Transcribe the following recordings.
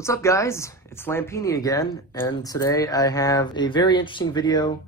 What's up guys? It's Lampini again, and today I have a very interesting video.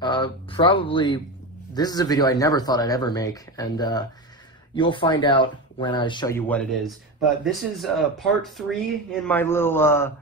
Uh, probably, this is a video I never thought I'd ever make, and uh, you'll find out when I show you what it is. But this is uh, part three in my little uh,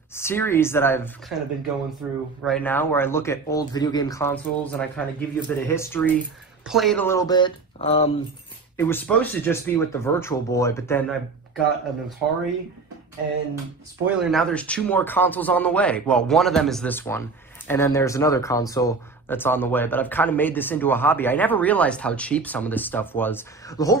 series that I've kind of been going through right now, where I look at old video game consoles and I kind of give you a bit of history, play it a little bit. Um, it was supposed to just be with the Virtual Boy, but then I got an Atari, and spoiler, now there's two more consoles on the way. Well, one of them is this one, and then there's another console that's on the way, but I've kind of made this into a hobby. I never realized how cheap some of this stuff was. The whole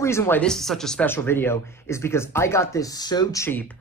reason why this is such a special video is because I got this so cheap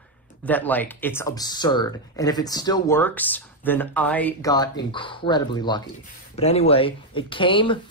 that, like, it's absurd. And if it still works, then I got incredibly lucky. But anyway, it came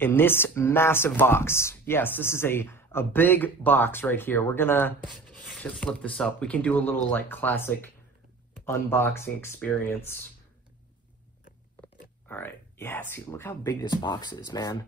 in this massive box. Yes, this is a, a big box right here. We're gonna flip this up. We can do a little, like, classic unboxing experience. All right. Yeah, see, look how big this box is, man.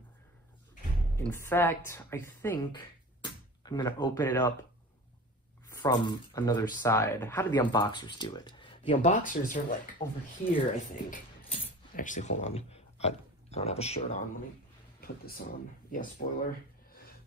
In fact, I think I'm going to open it up from another side. How do the unboxers do it? The unboxers are like over here, I think. Actually, hold on. I, I don't have a shirt on. Let me put this on. Yeah, spoiler.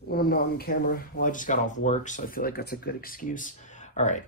When I'm not on camera. Well, I just got off work, so I feel like that's a good excuse. All right.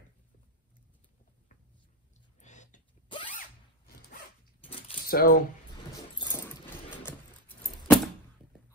So,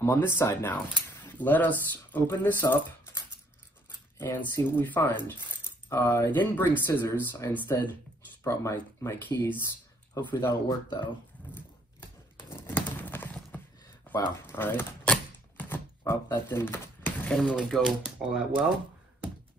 I'm on this side now. Let us open this up and see what we find. Uh, I didn't bring scissors. I instead just brought my, my keys. Hopefully that'll work though. Wow, all right. Well, that didn't, that didn't really go all that well.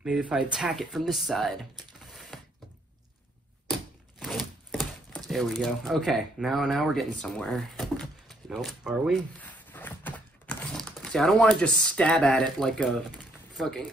Maybe if I attack it from this side. There we go. Okay, now now we're getting somewhere. Nope, are we? See, I don't want to just stab at it like a fucking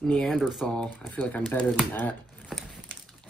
Neanderthal. I feel like I'm better than that.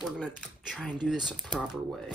We're gonna try and do this a proper way.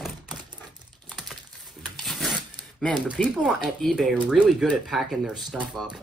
Man, the people at eBay are really good at packing their stuff up.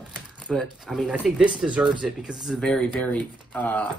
But, I mean, I think this deserves it because this is a very, very uh,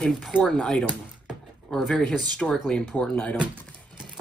important item. Or a very historically important item.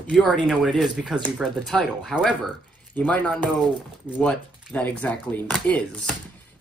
You already know what it is because you've read the title. However, you might not know what that exactly is.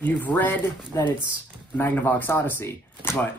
You've read that it's Magnavox Odyssey, but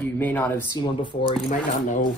you may not have seen one before. You might not know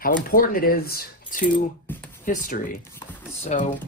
how important it is to history. So,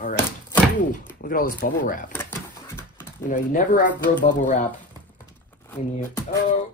all right. Ooh, look at all this bubble wrap. You know, you never outgrow bubble wrap when you, oh,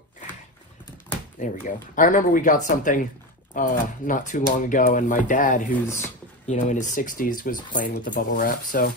there we go. I remember we got something uh, not too long ago, and my dad, who's, you know, in his 60s, was playing with the bubble wrap, so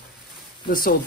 this will,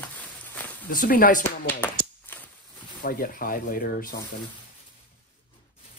this will be nice when I'm like, if I get high later or something.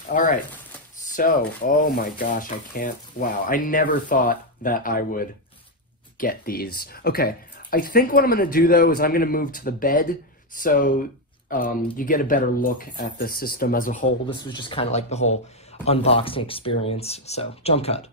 All right, so, oh my gosh, I can't, wow, I never thought that I would get these. Okay, I think what I'm gonna do though is I'm gonna move to the bed so um, you get a better look at the system as a whole. This was just kind of like the whole unboxing experience, so jump cut.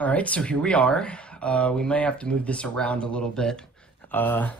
All right, so here we are. Uh, we may have to move this around a little bit, uh,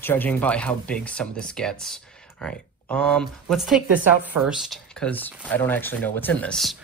judging by how big some of this gets. All right, um, let's take this out first, because I don't actually know what's in this.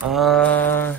Uh,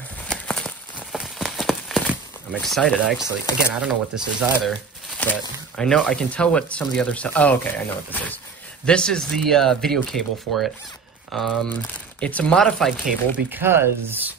I'm excited, actually. Again, I don't know what this is either, but I know I can tell what some of the other stuff. Oh, okay, I know what this is. This is the uh, video cable for it. Um, it's a modified cable because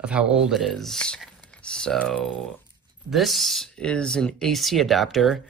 of how old it is. So this is an AC adapter.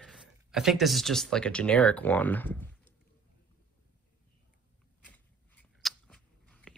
I think this is just like a generic one.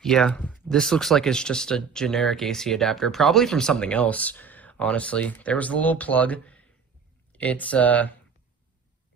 Yeah, this looks like it's just a generic AC adapter, probably from something else, honestly. There was the little plug. It's, uh,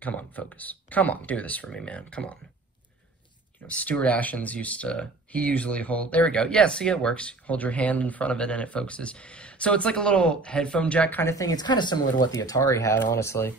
come on, focus. Come on, do this for me, man. Come on. You know, Stuart Ashens used to, he usually hold, there we go. Yeah, see, it works. Hold your hand in front of it and it focuses. So it's like a little headphone jack kind of thing. It's kind of similar to what the Atari had, honestly.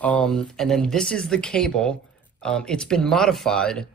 Um, and then this is the cable. Um, it's been modified,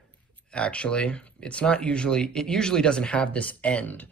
actually. It's not usually, it usually doesn't have this end.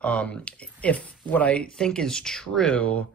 Um, if what I think is true,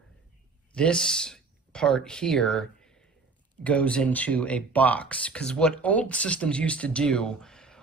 this part here goes into a box. Because what old systems used to do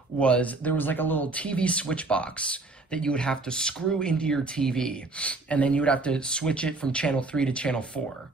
was there was like a little TV switch box that you would have to screw into your TV, and then you would have to switch it from channel 3 to channel 4.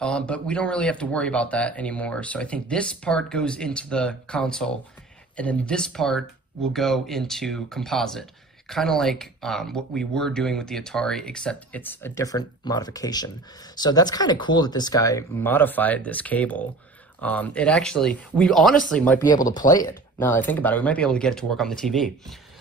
Um, but we don't really have to worry about that anymore. So I think this part goes into the console, and then this part will go into composite. Kind of like um, what we were doing with the Atari, except it's a different modification. So that's kind of cool that this guy modified this cable. Um, it actually, we honestly might be able to play it. Now that I think about it, we might be able to get it to work on the TV.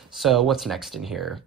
So what's next in here?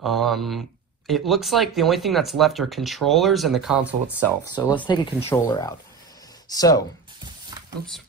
Um, it looks like the only thing that's left are controllers and the console itself. So let's take a controller out. So, oops.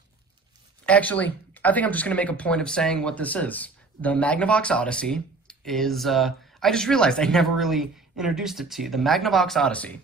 Actually, I think I'm just going to make a point of saying what this is. The Magnavox Odyssey is, uh, I just realized I never really introduced it to you. The Magnavox Odyssey.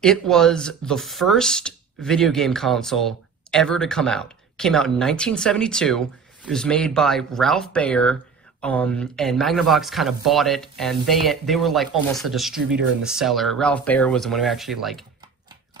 It was the first video game console ever to come out. Came out in 1972. It was made by Ralph Baer um, and Magnavox kind of bought it, and they they were like almost the distributor and the seller. Ralph Baer was the one who actually like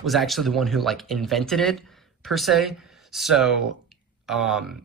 was actually the one who like invented it per se. So um,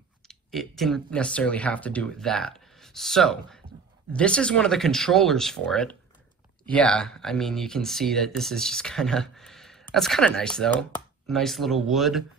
it didn't necessarily have to do with that. So this is one of the controllers for it. Yeah, I mean you can see that this is just kind of that's kind of nice though. Nice little wood.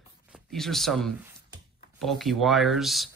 These are some bulky wires.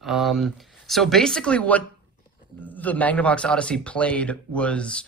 Um, so basically, what the Magnavox Odyssey played was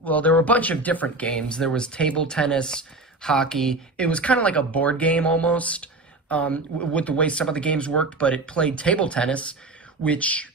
well, there were a bunch of different games. There was table tennis, hockey. It was kind of like a board game almost um, with the way some of the games worked, but it played table tennis, which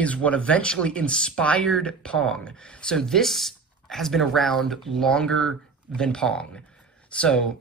is what eventually inspired Pong. So this has been around longer than Pong. So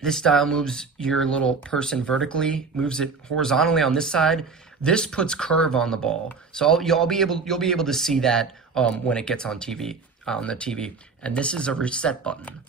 this style moves your little person vertically, moves it horizontally on this side, this puts curve on the ball, so I'll, you'll be able you'll be able to see that um, when it gets on TV on the TV. And this is a reset button.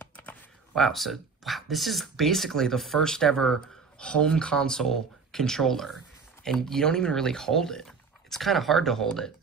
Wow, so wow, this is basically the first ever home console controller, and you don't even really hold it. It's kind of hard to hold it.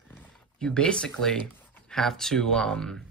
You basically have to um,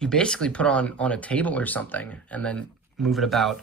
you basically put on on a table or something, and then move it about,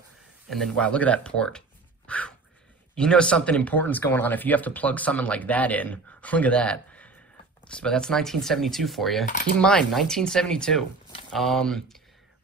and then wow, look at that port. Whew you know something important's going on if you have to plug something like that in. Look at that. But that's 1972 for you. Keep in mind, 1972. Um,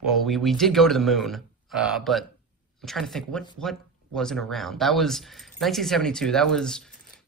well, we, we did go to the moon, uh, but I'm trying to think what what wasn't around. That was 1972. That was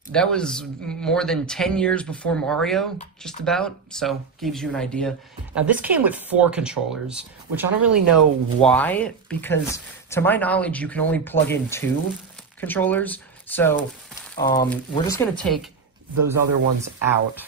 that was more than 10 years before Mario, just about. So gives you an idea. Now this came with four controllers, which I don't really know why, because to my knowledge, you can only plug in two controllers. So um, we're just going to take those other ones out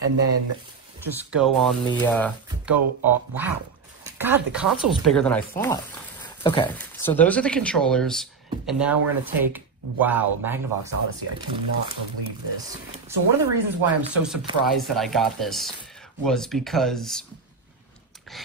and then just go on the, uh, go, wow. God, the console's bigger than I thought. Okay, so those are the controllers, and now we're going to take, wow, Magnavox Odyssey. I cannot believe this. So one of the reasons why I'm so surprised that I got this was because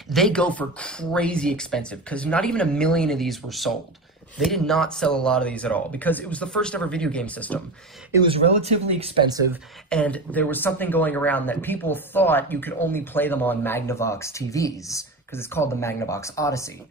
they go for crazy expensive, because not even a million of these were sold. They did not sell a lot of these at all because it was the first ever video game system. It was relatively expensive, and there was something going around that people thought you could only play them on Magnavox TVs because it's called the Magnavox Odyssey.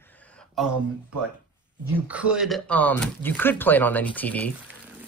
Um, but you could um, you could play it on any TV.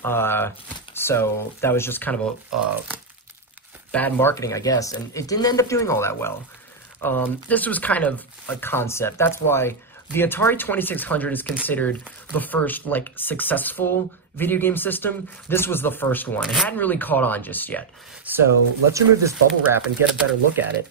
Uh, so that was just kind of a, a, bad marketing, I guess, and it didn't end up doing all that well. Um, this was kind of a concept. That's why the Atari 2600 is considered the first, like, successful video game system. This was the first one. It hadn't really caught on just yet. So let's remove this bubble wrap and get a better look at it.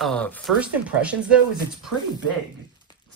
Uh, first impressions, though, is it's pretty big.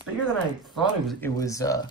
Bigger than I thought it was. It was uh,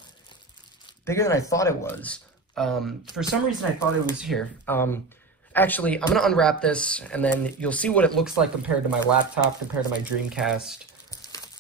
bigger than I thought it was. Um, for some reason, I thought it was here. Um, actually, I'm going to unwrap this, and then you'll see what it looks like compared to my laptop, compared to my Dreamcast.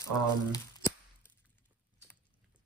Um,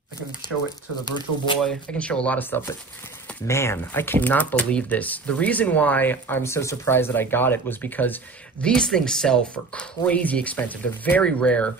I can show it to the Virtual Boy. I can show a lot of stuff, but man, I cannot believe this. The reason why I'm so surprised that I got it was because these things sell for crazy expensive. They're very rare.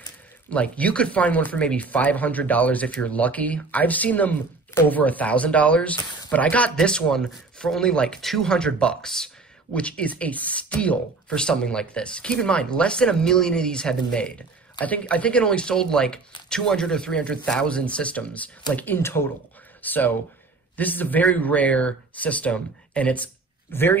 Like, you could find one for maybe $500 if you're lucky. I've seen them over a $1,000, but I got this one for only like 200 bucks, which is a steal for something like this. Keep in mind, less than a million of these have been made. I think I think it only sold like 200 or 300,000 systems like in total. So this is a very rare system, and it's very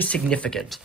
significant.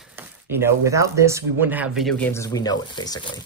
You know, without this, we wouldn't have video games as we know it, basically.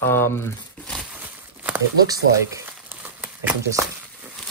Um, it looks like I can just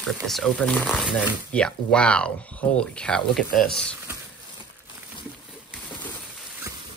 rip this open, and then, yeah, wow. Holy cow, look at this.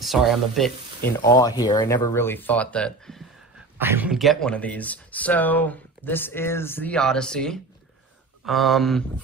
Sorry, I'm a bit in awe here. I never really thought that I would get one of these. So, this is the Odyssey. Um,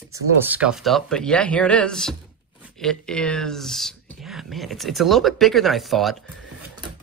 it's a little scuffed up, but yeah, here it is. It is, yeah, man, it's, it's a little bit bigger than I thought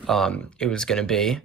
um, it was going to be.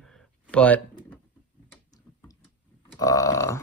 But, uh,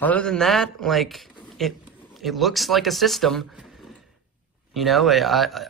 other than that, like, it, it looks like a system. You know, I, I,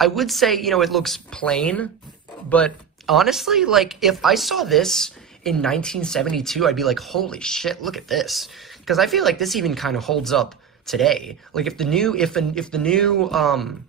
I would say, you know, it looks plain, but honestly, like, if I saw this in 1972, I'd be like, holy shit, look at this. Because I feel like this even kind of holds up today. Like, if the new, if, an, if the new, um,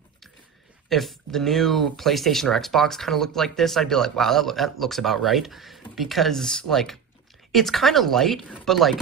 if the new PlayStation or Xbox kind of looked like this, I'd be like, wow, that, lo- that looks about right. Because, like, it's kind of light, but, like,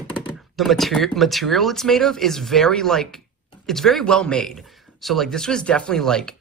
the material material it's made of is very, like, it's very well made. So, like, this was definitely, like,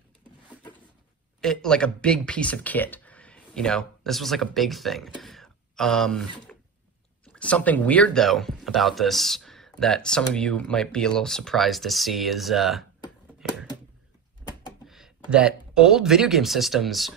it, like a big piece of kit. You know, this was like a big thing. Um, something weird, though, about this that some of you might be a little surprised to see is, uh, here that old video game systems,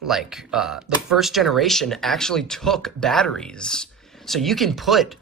like uh, the first generation, actually took batteries. So you can put,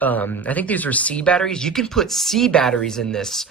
um, I think these are C batteries. You can put C batteries in this,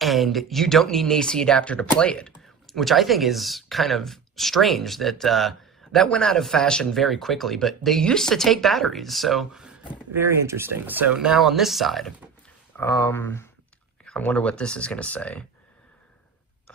and you don't need an AC adapter to play it, which I think is kind of strange that uh, that went out of fashion very quickly. But they used to take batteries, so very interesting. So now on this side, um, I wonder what this is going to say.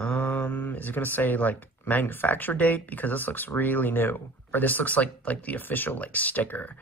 Um, is it gonna say like manufacture date? Because this looks really new. Or this looks like like the official like sticker.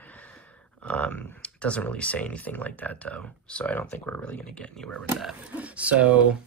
Um, doesn't really say anything like that though. So I don't think we're really gonna get anywhere with that. So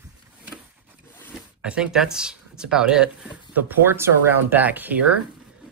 I think that's that's about it. The ports are around back here.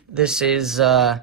This is uh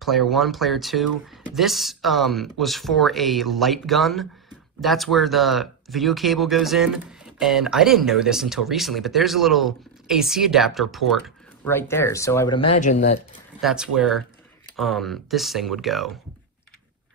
player one, player two. This um was for a light gun. That's where the video cable goes in and I didn't know this until recently, but there's a little AC adapter port right there. So I would imagine that that's where um, this thing would go.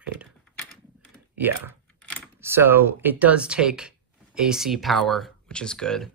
Right. Yeah. So it does take AC power, which is good.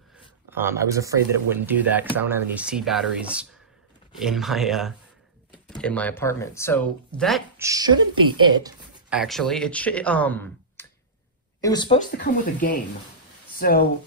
Um, I was afraid that it wouldn't do that because I don't have any C batteries in my uh, in my apartment. So that shouldn't be it. Actually, it should. Um, it was supposed to come with a game. So,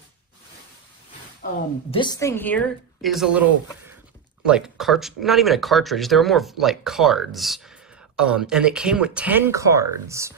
um, this thing here is a little, like, cart not even a cartridge. They were more like cards. Um, and it came with 10 cards.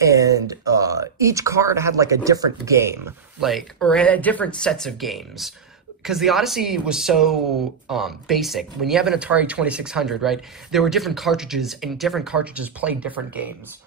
And uh, each card had, like, a different game. Like, or had different sets of games. Because the Odyssey was so um, basic. When you have an Atari 2600, right, there were different cartridges, and different cartridges played different games.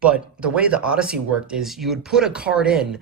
But the way the Odyssey worked is you would put a card in,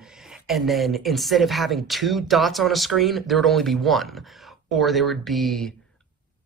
and then instead of having two dots on a screen, there would only be one, or there would be,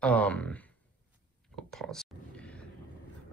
um, oh, pause.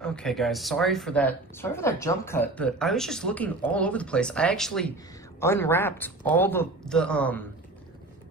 Okay, guys, sorry for that. Sorry for that jump cut, but I was just looking all over the place. I actually unwrapped all the the um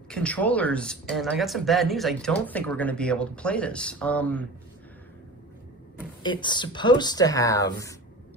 controllers, and I got some bad news. I don't think we're gonna be able to play this. Um, it's supposed to have.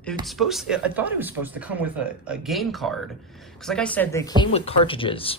It's supposed. I thought it was supposed to come with a, a game card because like I said, they came with cartridges.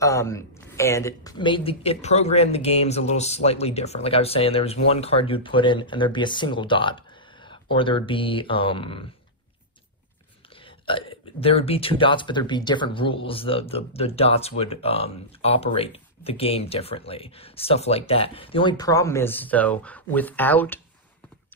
Um, and it made the, it programmed the games a little slightly different. Like I was saying, there was one card you'd put in, and there'd be a single dot, or there'd be um, uh, there would be two dots, but there'd be different rules. The the the dots would um, operate the game differently, stuff like that. The only problem is though, without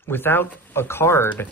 without a card,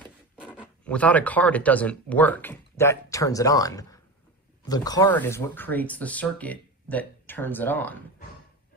without a card, it doesn't work. That turns it on the card is what creates the circuit that turns it on.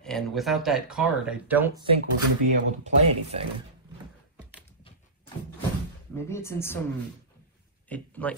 And without that card, I don't think we're going to be able to play anything. Maybe it's in some... It, like,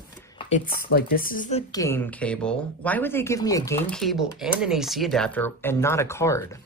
it's like, this is the game cable. Why would they give me a game cable and an AC adapter and not a card?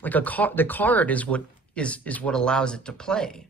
Like, a car, the card is what is, is what allows it to play.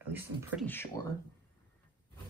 At least I'm pretty sure.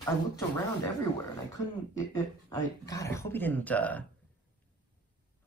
I looked around everywhere and I couldn't. It, it, I God, I hope he didn't. Uh,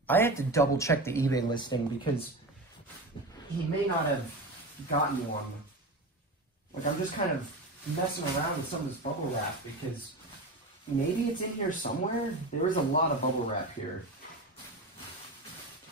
I had to double check the eBay listing because he may not have gotten one. Like I'm just kind of messing around with some of this bubble wrap because maybe it's in here somewhere. There is a lot of bubble wrap here,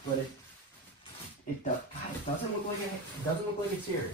but it it, God, it doesn't look like it, it doesn't look like it's here.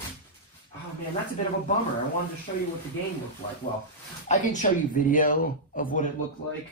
Oh man, that's a bit of a bummer. I wanted to show you what the game looked like. Well, I can show you video of what it looked like,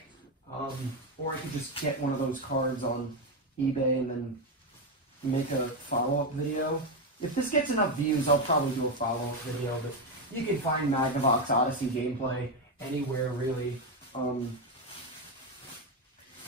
um, or I could just get one of those cards on eBay and then make a follow-up video. If this gets enough views, I'll probably do a follow-up video. But you can find Magnavox Odyssey gameplay anywhere really. Um,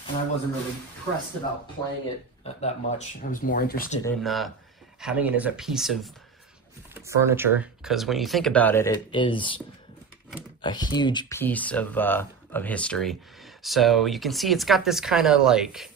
and I wasn't really pressed about playing it that much. I was more interested in uh, having it as a piece of furniture because when you think about it, it is a huge piece of uh, of history. So you can see it's got this kind of like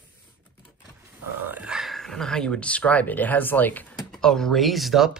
uh, I don't know how you would describe it. It has like a raised up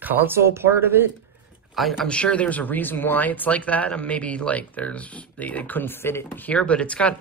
console part of it. I, am sure there's a reason why it's like that. And maybe like there's they, they couldn't fit it here, but it's got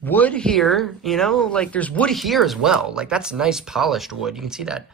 wood here, you know, like there's wood here as well. Like that's nice polished wood. You can see that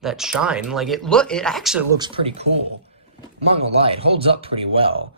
that shine. Like it look it actually looks pretty cool. I'm not gonna lie, it holds up pretty well.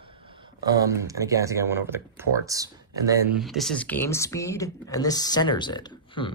Um, and again, I think I went over the ports. And then this is game speed, and this centers it. Hmm.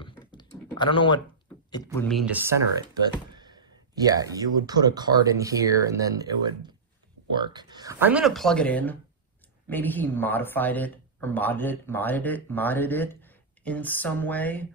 I don't know what it would mean to center it, but yeah, you would put a card in here and then it would work. I'm gonna plug it in. Maybe he modified it or modded it, modded it, modded it in some way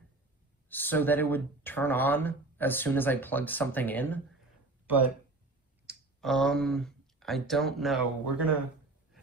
so that it would turn on as soon as I plugged something in. But um, I don't know. We're gonna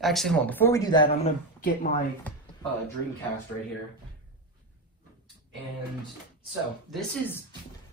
actually hold on. Before we do that, I'm gonna get my uh, Dreamcast right here. And so this is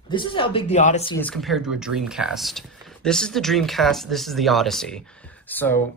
this is how big the Odyssey is compared to a Dreamcast. This is the Dreamcast. This is the Odyssey. So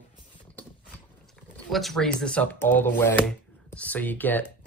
let's raise this up all the way so you get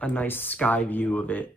a nice sky view of it.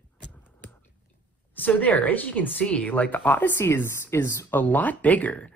So there, as you can see, like the Odyssey is is a lot bigger.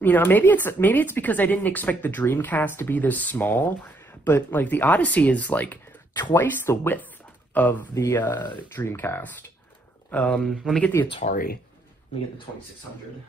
You know, maybe it's maybe it's because I didn't expect the Dreamcast to be this small, but like the Odyssey is like twice the width of the uh, Dreamcast. Um, let me get the Atari. Let me get the 2600.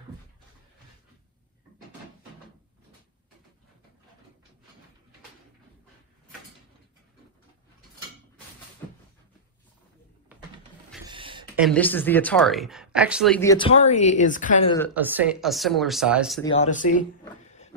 and this is the Atari. Actually, the Atari is kind of a, a similar size to the Odyssey.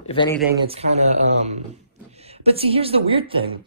If anything, it's kind of, um... But see, here's the weird thing.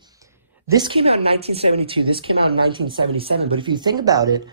This came out in 1972, this came out in 1977, but if you think about it,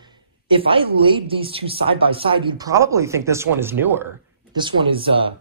if I laid these two side by side, you'd probably think this one is newer. This one is uh,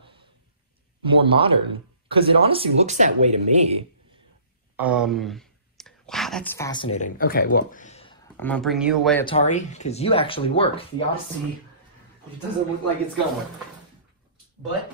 more modern, because it honestly looks that way to me. Um, wow, that's fascinating. Okay, well, I'm gonna bring you away, Atari, because you actually work. The Odyssey, it doesn't look like it's going. But,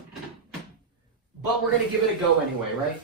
but we're gonna give it a go anyway, right?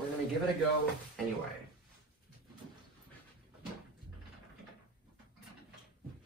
We're gonna give it a go anyway.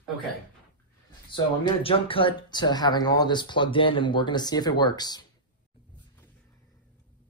Okay, so I'm gonna jump cut to having all this plugged in and we're gonna see if it works.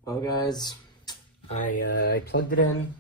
Well guys, I, uh, I plugged it in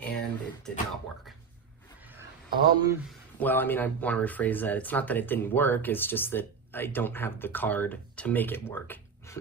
and it did not work. Um, well, I mean, I want to rephrase that. It's not that it didn't work, it's just that I don't have the card to make it work.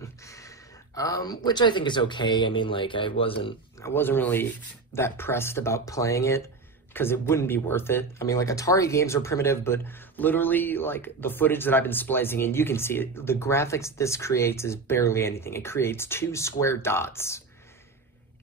um, which I think is okay. I mean, like, I wasn't, I wasn't really that pressed about playing it because it wouldn't be worth it. I mean, like, Atari games are primitive, but literally, like, the footage that I've been splicing in, you can see it. The graphics this creates is barely anything. It creates two square dots.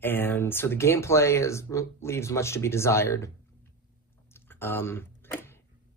And so the gameplay is, leaves much to be desired. Um,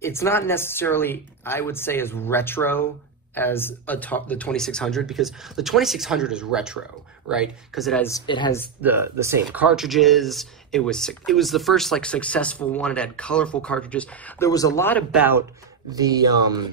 it's not necessarily, I would say, as retro as a top the 2600 because the 2600 is retro, right? Because it has it has the the same cartridges. It was it was the first like successful one. It had colorful cartridges. There was a lot about the um,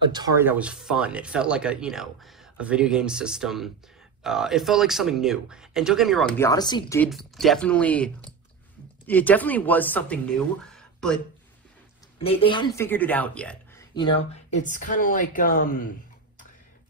Atari that was fun. It felt like a you know a video game system. Uh, it felt like something new. And don't get me wrong, the Odyssey did definitely it definitely was something new but they, they hadn't figured it out yet. You know, it's kind of like, um,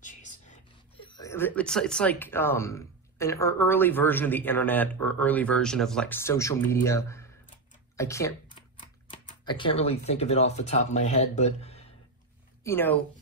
jeez, it's, it's like, um, an early version of the internet or early version of like social media. I can't I can't really think of it off the top of my head, but you know,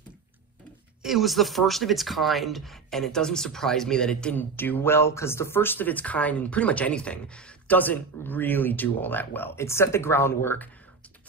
it was the first of its kind, and it doesn't surprise me that it didn't do well because the first of its kind in pretty much anything doesn't really do all that well. It set the groundwork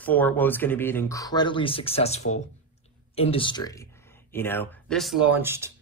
for what was going to be an incredibly successful industry. You know, this launched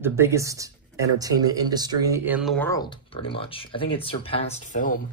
the biggest entertainment industry in the world, pretty much. I think it surpassed film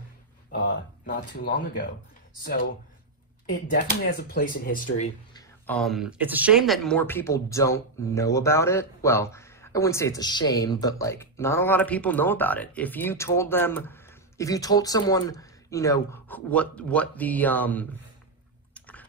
uh, not too long ago. So it definitely has a place in history. Um, it's a shame that more people don't know about it. Well, I wouldn't say it's a shame, but like not a lot of people know about it. If you told them, if you told someone, you know, what what the um,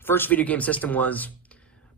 first video game system was,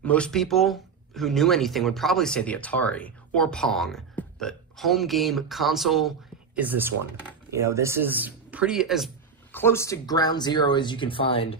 most people who knew anything would probably say the Atari or Pong. But home game console is this one. You know, this is pretty as close to ground zero as you can find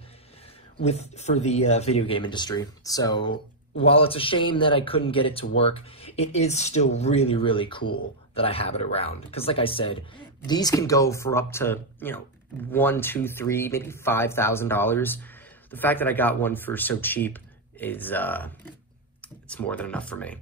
with for the uh, video game industry. So while it's a shame that I couldn't get it to work, it is still really, really cool that I have it around. Because like I said, these can go for up to, you know, one, two, three, maybe $5,000. The fact that I got one for so cheap is, uh, it's more than enough for me.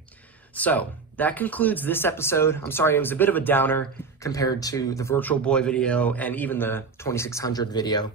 So that concludes this episode. I'm sorry, it was a bit of a downer compared to the Virtual Boy video and even the 2600 video.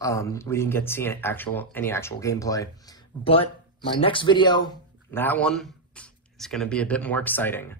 Um, we didn't get to see actual any actual gameplay. But my next video, that one, is going to be a bit more exciting.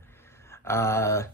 Uh,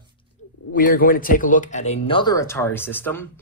we are going to take a look at another Atari system,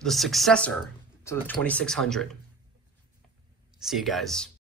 the successor to the 2600. See you guys.